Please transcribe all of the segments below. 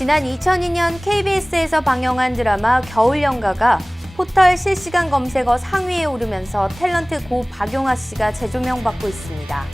지난 2002년 KBS에서 방영한 드라마 겨울연가가 포털 실시간 검색어 상위에 오르면서 탤런트 고 박용아 씨가 재조명받고 있습니다.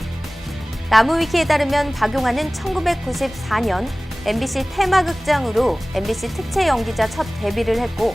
나무위키에 따르면 박용아는 1994년 MBC 테마극장으로 MBC 특채 연기자 첫 데뷔를 했고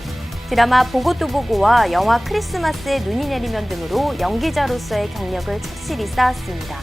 드라마 보고 또 보고와 영화 크리스마스의 눈이 내리면 등으로 연기자로서의 경력을 착실히 쌓았습니다.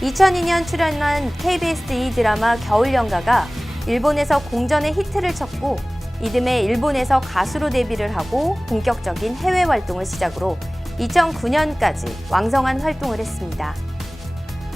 2002년 출연한 KBS 이 드라마 겨울연가가 일본에서 공전의 히트를 쳤고 이듬해 일본에서 가수로 데뷔를 하고 본격적인 해외 활동을 시작으로 2009년까지 왕성한 활동을 했습니다.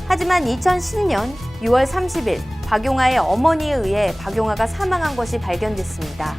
하지만 2010년 6월 30일 박용아의 어머니에 의해 박용아가 사망한 것이 발견됐습니다.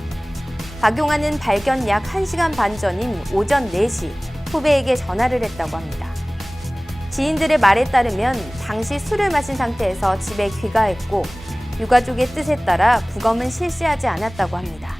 박용아는 발견 약 1시간 반 전인 오전 4시 후배에게 전화를 했다고 합니다. 지인들의 말에 따르면 당시 술을 마신 상태에서 집에 귀가했고 유가족의 뜻에 따라 부검은 실시하지 않았다고 합니다.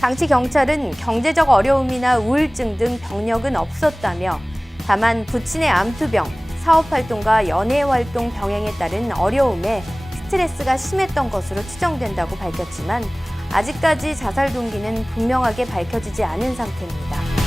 당시 경찰은 경제적 어려움이나 우울증 등 병력은 없었다며 다만 부친의 암투병, 사업활동과 연예활동 병행에 따른 어려움에 스트레스가 심했던 것으로 추정된다고 밝혔지만 아직까지 자살 동기는 분명하게 밝혀지지 않은 상태입니다.